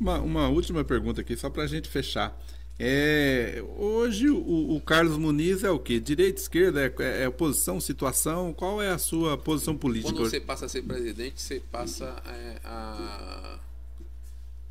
Uma, uma última pergunta aqui, só para a gente fechar. É, hoje o, o, Carlos Muniz é o que? Direita, esquerda, é, é, oposição, situação? Qual é a sua posição política? Quando você passa a ser presidente, você passa é, a,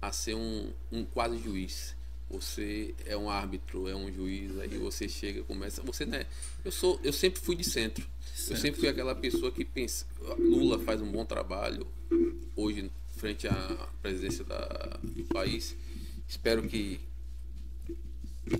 a ser um, um quase juiz. Você é um árbitro, é um juiz, aí você chega, começa. Você né? Eu sou, eu sempre fui de centro. centro. Eu sempre fui aquela pessoa que pensa. Lula faz um bom trabalho hoje frente à presidência da, do país. Espero que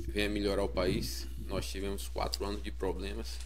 venha melhorar o país. Nós tivemos quatro anos de problemas,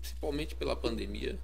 principalmente pela pandemia.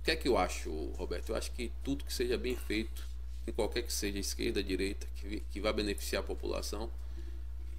O que é que eu acho, Roberto? Eu acho que tudo que seja bem feito, em qualquer que seja, esquerda, direita, que, que vai beneficiar a população,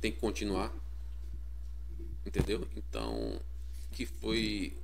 tem que continuar. Entendeu? Então, que foi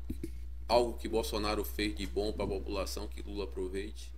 algo que Bolsonaro fez de bom para a população, que Lula aproveite.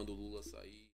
Quando Lula sair.